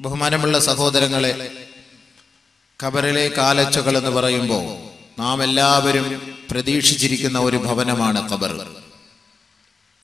ബഹുമാനമുള്ള സഹോദരങ്ങളെ കബറിലെ കാലച്ചകൾ എന്ന് പറയുമ്പോൾ നാം എല്ലാവരും പ്രതീക്ഷിച്ചിരിക്കുന്ന ഒരു ഭവനമാണ് ഖബർ.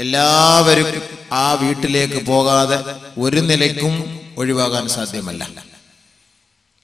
എല്ലാവരും ആ വീട്ടിലേക്ക് പോകാതെ ഒരു നിലയ്ക്കും ഒഴിവാകാൻ സാധ്യമല്ല.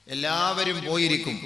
എല്ലാവരും പോയിരിക്കും.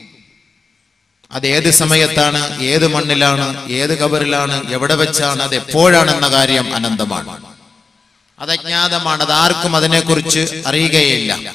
അത് ഏത് സമയത്താണ് ഏത് മണ്ണിലാണ് ഏത് കബറിലാണ് എവിടെ വെച്ചാണ് അത് എപ്പോഴാണെന്ന കാര്യം അനന്തമാണ്. അത് അജ്ഞാതമാണ് അത് ആർക്കും അതിനെക്കുറിച്ച് അറിയുകയില്ല.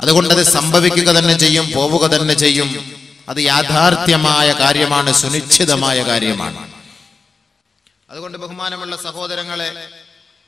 അതുകൊണ്ട് അത് സംഭവിക്കുക തന്നെ ചെയ്യും പോവുക തന്നെ ചെയ്യും. അത് യാഥാർത്ഥ്യമായ കാര്യമാണ് സുനിശ്ചിതമായ കാര്യമാണ്. അതുകൊണ്ട് ബഹുമാനമുള്ള സഹോദരങ്ങളെ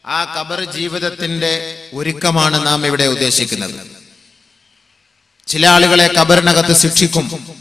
ആ കബർ ജീവിതത്തിന്റെ ഒരുക്കമാണ് നാം ഇവിടെ ഉദ്ദേശിക്കുന്നത്. ചില ആളുകളെ കബറിനകത്ത് ശിക്ഷിക്കും.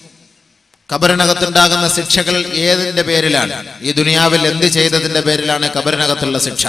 കബറിനകത്തുണ്ടാകുന്ന ശിക്ഷകൾ ഏതിന്റെ പേരിലാണ്? ഈ ദുനിയാവിൽ എന്ത് ചെയ്തതിന്റെ പേരിലാണ് കബറിനകത്തുള്ള ശിക്ഷ?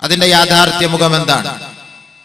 അതിന്റെ യാഥാർത്ഥ്യ മുഖം എന്താണ്?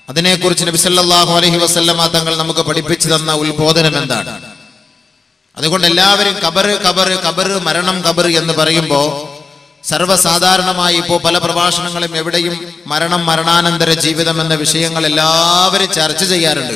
അതിനെക്കുറിച്ച് നബി സല്ലല്ലാഹു അലൈഹി വസല്ലമ തങ്ങൾ നമുക്ക് പഠിപ്പിച്ചു തന്ന ഉത്ബോധനം എന്താണ്? അതുകൊണ്ട് എല്ലാവരും കബറ് കബറ് കബറ് മരണം കബറ് എന്ന് പറയുമ്പോൾ സർവസാധാരണമായി ഇപ്പോൾ പല പ്രഭാഷണങ്ങളും എവിടെയും മരണം മരണാനന്തര ജീവിതം എന്ന വിഷയങ്ങൾ എല്ലാവരും ചർച്ച ചെയ്യാറുണ്ട്.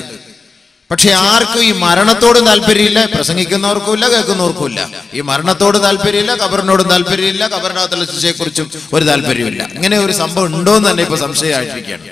പക്ഷെ ആർക്കും ഈ മരണത്തോട് താല്പര്യമില്ല പ്രസംഗിക്കുന്നവർക്കും ഇല്ല കേൾക്കുന്നവർക്കും ഇല്ല ഈ മരണത്തോട് താല്പര്യമില്ല കബറിനോടും താല്പര്യമില്ല കബറിനകത്തുള്ള ശിക്ഷയെക്കുറിച്ചും ഒരു താല്പര്യമില്ല ഇങ്ങനെ ഒരു സംഭവം ഉണ്ടോ എന്ന് തന്നെ ഇപ്പൊ സംശയമായിട്ടിരിക്കുകയാണ്.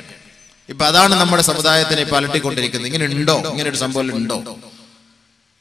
ഇപ്പൊ അതാണ് നമ്മുടെ സമുദായത്തിനെ അലട്ടിക്കൊണ്ടിരിക്കുന്നത് ഇങ്ങനെ ഉണ്ടോ? ഇങ്ങനെ ഒരു സംഭവം ഉണ്ടോ?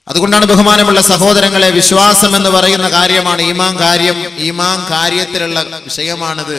അതുകൊണ്ടാണ് ബഹുമാനമുള്ള സഹോദരങ്ങളെ വിശ്വാസം എന്ന് പറയുന്ന കാര്യമാണ് ഈമാൻ കാര്യം. ഈമാൻ കാര്യത്തിലുള്ള വിഷയമാണിത്.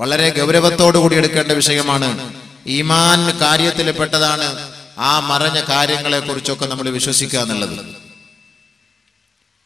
വളരെ ഗൗരവത്തോടു കൂടി എടുക്കേണ്ട വിഷയമാണ്. ഈമാൻ കാര്യത്തിൽ പെട്ടതാണ് ആ മറഞ്ഞ കാര്യങ്ങളെ കുറിച്ചൊക്കെ നമ്മൾ വിശ്വസിക്കുക എന്നുള്ളത്.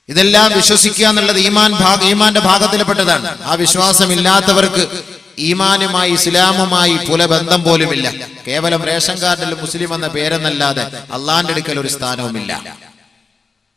ഇതെല്ലാം വിശ്വസിക്കുക എന്നുള്ളത് ഈമാൻ ഭാഗ ഈമാന്റെ ഭാഗത്തിൽപ്പെട്ടതാണ്. ആ വിശ്വാസമില്ലാത്തവർക്ക് ഈമാനുമായി ഇസ്ലാമുമായി പുലബന്ധം പോലുമില്ല. കേവലം റേഷൻ കാർഡിൽ മുസ്ലിം എന്ന പേരെന്നല്ലാതെ അള്ളാന്റെ അടുക്കൽ ഒരു സ്ഥാനവുമില്ല.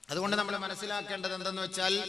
അതുകൊണ്ട് നമ്മൾ മനസ്സിലാക്കേണ്ടത് എന്തെന്ന് വെച്ചാൽ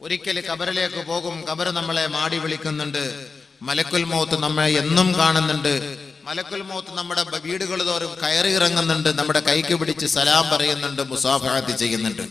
ഒരിക്കൽ കബറിലേക്ക് പോകും. കബർ നമ്മളെ മാടി വിളിക്കുന്നുണ്ട്. മലക്കുൽ മൗത്ത് നമ്മളെ എന്നും കാണുന്നുണ്ട്. മലക്കുൽ മൗത്ത് നമ്മുടെ വീടുകൾ തോറും കയറി ഇറങ്ങുന്നുണ്ട് നമ്മുടെ കൈക്ക് പിടിച്ച് സലാം പറയുന്നുണ്ട് മുസാഫഹത്ത് ചെയ്യുന്നുണ്ട്.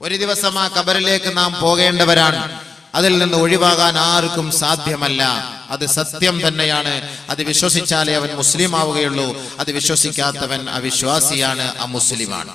ഒരു ദിവസം ആ കബറിലേക്ക് നാം പോകേണ്ടവരാണ്. അതിൽ നിന്ന് ഒഴിവാകാൻ ആർക്കും സാധ്യമല്ല. അത് സത്യം തന്നെയാണ്. അത് വിശ്വസിച്ചാലേ അവൻ മുസ്ലിം ആവുകയുള്ളൂ. അത് വിശ്വസിക്കാത്തവൻ അവിശ്വാസിയാണ് അമുസ്ലിമാണ്.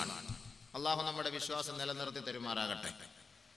അള്ളാഹു നമ്മുടെ വിശ്വാസം നിലനിർത്തി തരുമാറാകട്ടെ.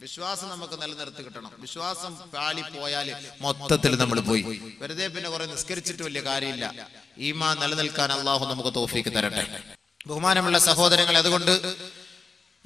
വിശ്വാസം നമുക്ക് നിലനിർത്തി കിട്ടണം. വിശ്വാസം പാളിപ്പോയാൽ മൊത്തത്തിൽ നമ്മൾ പോയി. വെറുതെ പിന്നെ കുറെ നിസ്കരിച്ചിട്ട് വലിയ കാര്യമില്ല. ഈമാ നിലനിൽക്കാൻ അള്ളാഹു നമുക്ക് തോഫിക്ക് തരട്ടെ. ബഹുമാനമുള്ള സഹോദരങ്ങൾ അതുകൊണ്ട്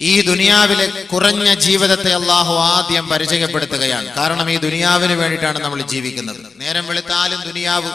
ഈ ദുനിയാവിലെ കുറഞ്ഞ ജീവിതത്തെ അള്ളാഹു ആദ്യം പരിചയപ്പെടുത്തുകയാണ്. കാരണം ഈ ദുനിയാവിന് വേണ്ടിയിട്ടാണ് നമ്മൾ ജീവിക്കുന്നത്. നേരം വെളുത്താലും ദുനിയാവ്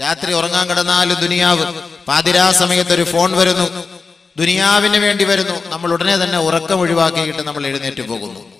രാത്രി ഉറങ്ങാൻ കിടന്നാലും ദുനിയാവ് പാതിരാ സമയത്ത് ഒരു ഫോൺ വരുന്നു ദുനിയാവിന് വേണ്ടി വരുന്നു നമ്മൾ ഉടനെ തന്നെ ഉറക്കം ഒഴിവാക്കിയിട്ട് നമ്മൾ എഴുന്നേറ്റ് പോകുന്നു.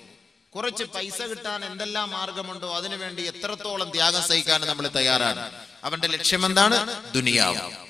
കുറച്ച് പൈസ കിട്ടാൻ എന്തെല്ലാം മാർഗമുണ്ടോ അതിനുവേണ്ടി എത്രത്തോളം ത്യാഗം സഹിക്കാൻ നമ്മൾ തയ്യാറാണ്. അവന്റെ ലക്ഷ്യം എന്താണ്? ദുനിയാവ്.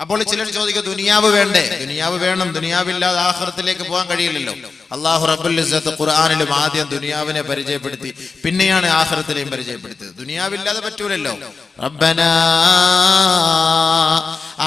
അപ്പോൾ ചിലർ ചോദിക്കും ദുനിയാവ് വേണ്ടേ ദുനിയാവ് വേണം ദുനിയാവില്ലാതെ ആഹ്റത്തിലേക്ക് പോകാൻ കഴിയില്ലല്ലോ അള്ളാഹു റബ്ബുൽ ഇസ്സത്ത് ഖുർആനിലും ആദ്യം ദുനിയാവിനെ പരിചയപ്പെടുത്തി പിന്നെയാണ് ആഹ്റത്തിനെയും പരിചയപ്പെടുത്തിയത് ദുനിയാവില്ലാതെ പറ്റൂലല്ലോ റബ്ബന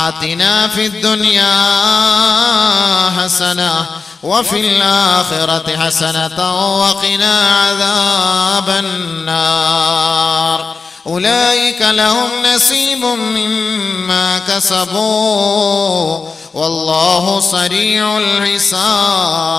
ആതിനാ ഫിദ്ദുനിയാ ഹസന وفي الآخرة حسنة وقنا عذاب النار أولئك لهم نصيب مما كسبوا والله سريع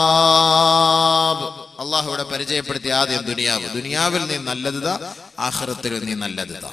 الحساب അള്ളാഹു ഇവിടെ പരിചയപ്പെടുത്തി ആദ്യം ദുനിയാവ് ദുനിയാവിൽ നീ നല്ലത് താ ആഖിറത്തിൽ നീ നല്ലത് താ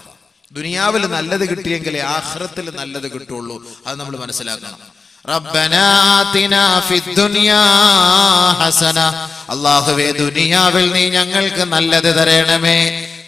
ദുനിയാവിൽ നല്ലത് കിട്ടിയെങ്കിലേ ആഖിറത്തിൽ നല്ലത് കിട്ടുള്ളൂ അത് നമ്മൾ മനസ്സിലാക്കണം റബ്ബനാ ആതിനാ ഫിദ്ദുനിയാ ഹസന അല്ലാഹുവേ ദുനിയാവിൽ നീ ഞങ്ങൾക്ക് നല്ലത് തരണമേ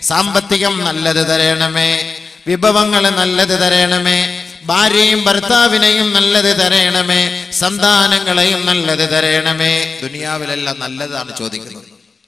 സാമ്പത്തികം നല്ലത് തരണമേ. വിഭവങ്ങൾ നല്ലത് തരണമേ. ഭാര്യയും ഭർത്താവിനെയും നല്ലത് തരണമേ. സന്താനങ്ങളെയും നല്ലത് തരണമേ. ദുനിയാവിലെല്ലാം നല്ലതാണ് ചോദിക്കുന്നത്.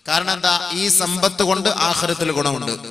കാരണം എന്താ? ഈ സമ്പത്ത് കൊണ്ട് ആഹ്രത്തിൽ ഗുണമുണ്ട്.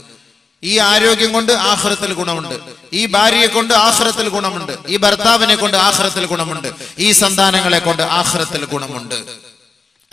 ഈ ആരോഗ്യം കൊണ്ട് ആഹ്രത്തിൽ ഗുണമുണ്ട്. ഈ ഭാര്യയെ കൊണ്ട് ആഹ്രത്തിൽ ഗുണമുണ്ട്. ഈ ഭർത്താവിനെ കൊണ്ട് ആഹ്രത്തിൽ ഗുണമുണ്ട്. ഈ സന്താനങ്ങളെ കൊണ്ട് ആഹ്രത്തിൽ ഗുണമുണ്ട്.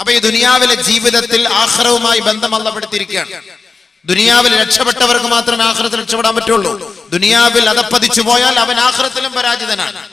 അപ്പൊ ഈ ദുനിയാവിലെ ജീവിതത്തിൽ ആഹ്രവുമായി ബന്ധം അള്ളപ്പെടുത്തിയിരിക്കുകയാണ്. ദുനിയാവിൽ രക്ഷപ്പെട്ടവർക്ക് മാത്രമേ ആഹ്റത്തിൽ രക്ഷപ്പെടാൻ പറ്റുള്ളൂ. ദുനിയാവിൽ അതപ്പതിച്ചു പോയാൽ അവൻ ആഹ്റത്തിലും പരാജിതനാണ്.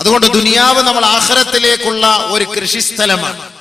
അതുകൊണ്ട് ദുനിയാവ് നമ്മൾ ആഹ്റത്തിലേക്കുള്ള ഒരു കൃഷിസ്ഥലമാണ്.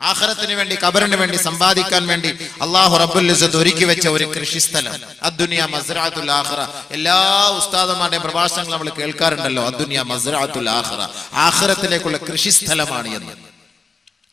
ആഹ്റത്തിന് വേണ്ടി കബറിന് വേണ്ടി സമ്പാദിക്കാൻ വേണ്ടി അള്ളാഹു റബ്ബുൽ ഒരുക്കി വെച്ച ഒരു കൃഷിസ്ഥലം. അദ്ദുനിയ മസ്രാത്തുൽ ആഹ്റ എല്ലാ ഉസ്താദന്മാരുടെയും പ്രഭാഷണങ്ങൾ നമ്മൾ കേൾക്കാറുണ്ടല്ലോ. അദ്ദുനിയ മസ്രാത്തുൽ ആഖിറ. ആഖിറത്തിലേക്കുള്ള കൃഷിസ്ഥലമാണ് എന്ന്.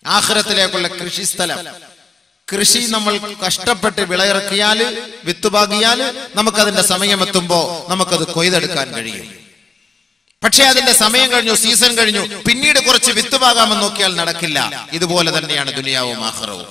ആഖിറത്തിലേക്കുള്ള കൃഷിസ്ഥലം. കൃഷി നമ്മൾ കഷ്ടപ്പെട്ട് വിളയിറക്കിയാൽ വിത്തുപാകിയാൽ നമുക്കതിന്റെ സമയമെത്തുമ്പോ നമുക്കത് കൊയ്തെടുക്കാൻ കഴിയും പക്ഷേ അതിന്റെ സമയം കഴിഞ്ഞു സീസൺ കഴിഞ്ഞു പിന്നീട് കുറച്ച് വിത്തുപാകാമെന്ന് നോക്കിയാൽ നടക്കില്ല ഇതുപോലെ തന്നെയാണ് ദുനിയാവും ആഹ്റവും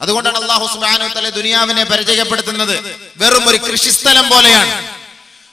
അതുകൊണ്ടാണ് അള്ളാഹു സുബ്ഹാനഹു തആല ദുനിയാവിനെ പരിചയപ്പെടുത്തുന്നത് വെറും ഒരു കൃഷിസ്ഥലം പോലെയാണ്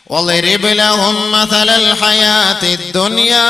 واضرب لهم مثل الحياة الدنيا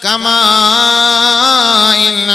كماء إن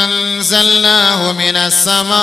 من السماء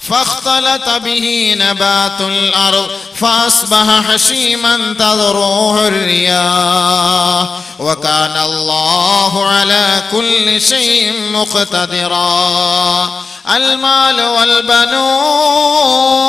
فاختلط به نبات الأرض فأصبح حشيما تذروه الرياح وكان الله على كل شيء مقتدرا المال والبنون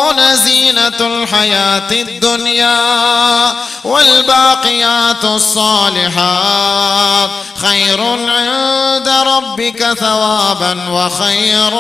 الحياة الدنيا والباقيات الصالحات خير عند ربك ثوابا وخير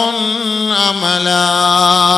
أملا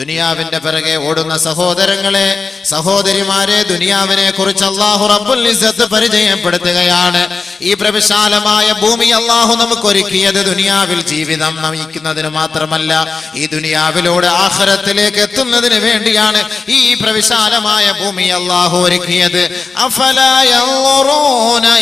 ദുനിയാവിന്റെ പിറകെ ഓടുന്ന സഹോദരങ്ങളെ സഹോദരിമാരെ ദുനിയാവിനെ കുറിച്ച് അള്ളാഹു റബ്ബുൽ ഇസ്സത്ത് പരിചയപ്പെടുത്തുകയാണ്. ഈ പ്രവിശാലമായ ഭൂമി അള്ളാഹു നമുക്കൊരുക്കിയത് ദുനിയാവിൽ ജീവിതം നയിക്കുന്നതിന് മാത്രമല്ല ഈ ദുനിയാവിലൂടെ ആഹ്റത്തിലേക്ക് എത്തുന്നതിന് വേണ്ടിയാണ് ഈ പ്രവിശാലമായ ഭൂമി അള്ളാഹു ഒരുക്കിയത്. അഫലായ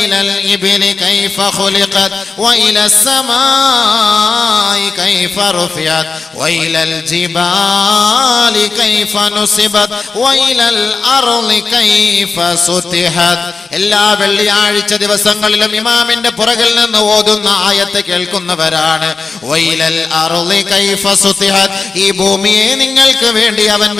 ഇലൽ ഇബിലി كيف خلقت وإلى السماء كيف رفعت وإلى الجبال كيف نصبت وإلى الأرض كيف سطحت എല്ലാ വെള്ളിയാഴ്ച ദിവസങ്ങളിലും ഇമാമിന്റെ പുറകിൽ നിന്ന് ഓതുന്ന ആയത്ത് കേൾക്കുന്നവരാണ് വൈലൽ അറുളി കൈഫ സുത്തിഹത്. ഈ ഭൂമിയെ നിങ്ങൾക്ക് വേണ്ടി അവൻ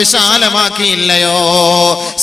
വിശാലമാക്കിയില്ലയോ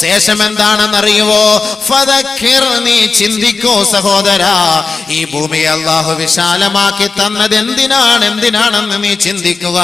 ശേഷം എന്താണെന്നറിയുവോ ഫദക്കിർ നീ ചിന്തിക്കോ സഹോദര ഈ ഭൂമി അള്ളാഹു വിശാലമാക്കി തന്നത് എന്തിനാണ്? എന്തിനാണെന്ന് നീ ചിന്തിക്കുക.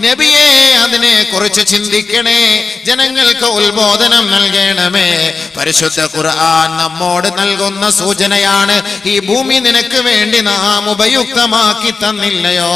നബിയെ അതിനെ കുറിച്ച് ചിന്തിക്കണേ ജനങ്ങൾക്ക് ഉത്ബോധനം നൽകണമേ പരിശുദ്ധ ഖുർആൻ നമ്മോട് നൽകുന്ന സൂചനയാണ് ഈ ഭൂമി നിനക്ക് വേണ്ടി നാം ഉപയുക്തമാക്കി തന്നില്ലയോ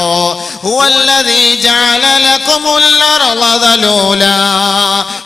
هو الذي جعل لكم الأرض ذلولا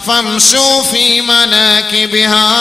فامشوا في مناكبها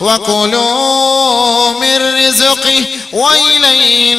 وكلوا من رزقه وإليه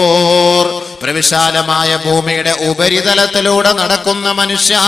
النشور പ്രവിശാലമായ ഭൂമിയുടെ ഉപരിതലത്തിലൂടെ നടക്കുന്ന മനുഷ്യ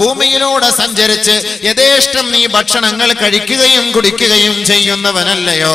ഭൂമിയിലൂടെ സഞ്ചരിച്ച് യഥേഷ്ടം നീ ഭക്ഷണങ്ങൾ കഴിക്കുകയും കുടിക്കുകയും ചെയ്യുന്നവനല്ലയോ?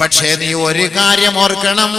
പക്ഷേ നീ ഒരു കാര്യം ഓർക്കണം.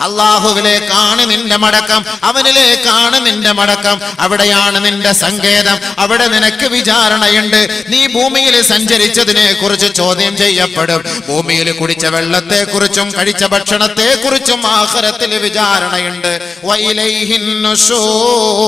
അള്ളാഹുവിലേക്കാണ് നിന്റെ മടക്കം അവനിലേക്കാണ് നിന്റെ മടക്കം. അവിടെയാണ് നിന്റെ സങ്കേതം. അവിടെ നിനക്ക് വിചാരണയുണ്ട്. നീ ഭൂമിയിൽ സഞ്ചരിച്ചതിനെ കുറിച്ച് ചോദ്യം ചെയ്യപ്പെടും. ഭൂമിയിൽ കുടിച്ച വെള്ളത്തെ കുറിച്ചും കഴിച്ച ഭക്ഷണത്തെ കുറിച്ചും ആഖിറത്തിൽ വിചാരണയുണ്ട് വൈലൈഹിൻ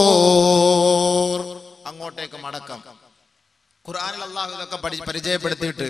നുശൂർ. അങ്ങോട്ടേക്ക് മടക്കം ഖുർആനിൽ അള്ളാഹു ഇതൊക്കെ പഠി- പരിചയപ്പെടുത്തിയിട്ട്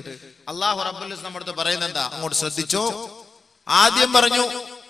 അള്ളാഹു റബ്ബുൽ നമ്മുടെ പറയുന്നത് എന്താ അങ്ങോട്ട് ശ്രദ്ധിച്ചോ ആദ്യം പറഞ്ഞു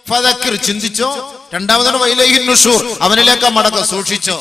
ഫദക്കിർ ചിന്തിച്ചോ രണ്ടാമതാണ് വൈലൈഹിൻ നുഷൂർ അവനിലേക്ക് മടക്കം സൂക്ഷിച്ചോ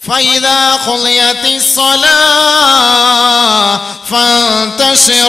فإذا قضيت الصلاة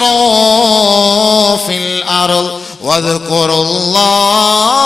فانتشروا في الأرض واذكروا الله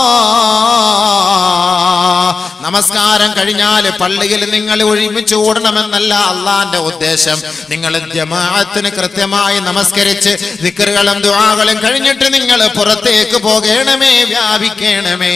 നമസ്കാരം കഴിഞ്ഞാൽ പള്ളിയിൽ നിങ്ങൾ ഒഴിമിച്ച് ഓടണമെന്നല്ല അള്ളാന്റെ ഉദ്ദേശം. നിങ്ങൾ ജമാഅത്തിന് കൃത്യമായി നമസ്കരിച്ച് ദിക്കറുകളും ദുആകളും കഴിഞ്ഞിട്ട് നിങ്ങൾ പുറത്തേക്ക് പോകണമേ വ്യാപിക്കണമേ.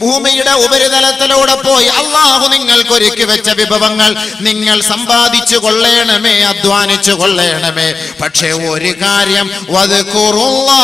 ഭൂമിയുടെ ഉപരിതലത്തിലൂടെ പോയി അള്ളാഹു നിങ്ങൾക്ക് ഒരുക്കി വെച്ച വിഭവങ്ങൾ നിങ്ങൾ സമ്പാദിച്ചു കൊള്ളേണമേ അധ്വാനിച്ചു കൊള്ളേണമേ. പക്ഷേ ഒരു കാര്യം നിങ്ങൾ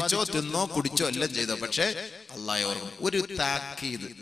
സമ്പാദിച്ചോ തിന്നോ കുടിച്ചോ എല്ലാം ചെയ്തോ. പക്ഷേ അള്ളാഹെ ഓർക്കണം ഒരു താക്കീത്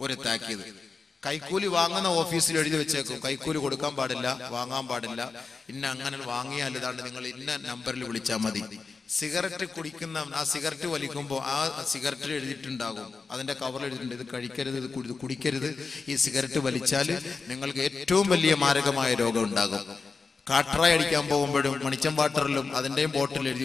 ഒരു താക്കീത്. കൈക്കൂലി വാങ്ങുന്ന ഓഫീസിൽ എഴുതി വെച്ചേക്കും. കൈക്കൂലി കൊടുക്കാൻ പാടില്ല വാങ്ങാൻ പാടില്ല. ഇന്ന അങ്ങനെ വാങ്ങിയാൽ ഇതാണ്ട് നിങ്ങൾ ഇന്ന നമ്പറിൽ വിളിച്ചാൽ മതി. സിഗരറ്റ് കുടിക്കുന്ന ആ സിഗരറ്റ് വലിക്കുമ്പോൾ ആ സിഗരറ്റിൽ എഴുതിയിട്ടുണ്ടാകും. അതിന്റെ കവറിൽ എഴുതിയിട്ടുണ്ട്. ഇത് കഴിക്കരുത് ഇത് കുടി- കുടിക്കരുത്. ഈ സിഗരറ്റ് വലിച്ചാൽ നിങ്ങൾക്ക് ഏറ്റവും വലിയ മാരകമായ രോഗം ഉണ്ടാകും. കാട്രായി അടിക്കാൻ പോകുമ്പോഴും മണിച്ചം വാട്ടറിലും അതിന്റെയും ബോട്ടിൽ എഴുതി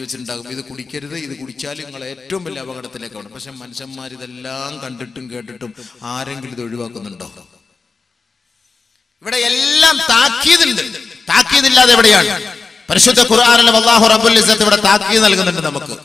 വെച്ചിട്ടുണ്ടാകും. ഇത് കുടിക്കരുത് ഇത് കുടിച്ചാൽ നിങ്ങൾ ഏറ്റവും വലിയ അപകടത്തിലേക്ക് അപകടത്തിലേക്കാണ് പക്ഷെ മനുഷ്യന്മാർ ഇതെല്ലാം കണ്ടിട്ടും കേട്ടിട്ടും ആരെങ്കിലും ഇത് ഒഴിവാക്കുന്നുണ്ടോ? ഇവിടെ എല്ലാം താക്കീതുണ്ട്. താക്കീതില്ലാതെ എവിടെയാണ്? പരിശുദ്ധ ഖുർആാനിലും അള്ളാഹു റബ്ബുൽ ഇസ്സത്ത് ഇവിടെ താക്കീത് നൽകുന്നുണ്ട് നമുക്ക്.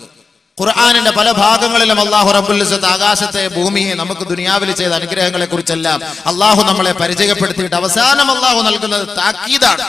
ഖുർആാനിന്റെ പല ഭാഗങ്ങളിലും അള്ളാഹു റബ്ബുൽ ഇസ്സത്ത് ആകാശത്തെ ഭൂമിയെ നമുക്ക് ദുനിയാവിൽ ചെയ്ത അനുഗ്രഹങ്ങളെ കുറിച്ചെല്ലാം അള്ളാഹു നമ്മളെ പരിചയപ്പെടുത്തിയിട്ട് അവസാനം അള്ളാഹു നൽകുന്നത് താക്കീതാണ്.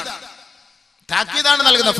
താക്കീതാണ് നൽകുന്നത്.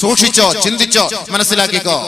സൂക്ഷിച്ചോ ചിന്തിച്ചോ മനസ്സിലാക്കിക്കോ.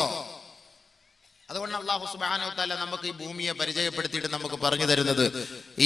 അതുകൊണ്ട് അള്ളാഹു സുബ്ഹാനഹു വതആല നമുക്ക് ഈ ഭൂമിയെ പരിചയപ്പെടുത്തിയിട്ട് നമുക്ക് പറഞ്ഞു തരുന്നത്.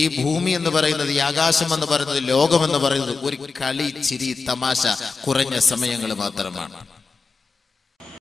ഈ ഭൂമി എന്ന് പറയുന്നത് ഈ ആകാശം എന്ന് പറയുന്നത് ലോകം എന്ന് പറയുന്നത് ഒരു കളി ചിരി തമാശ കുറഞ്ഞ സമയങ്ങൾ മാത്രമാണ്.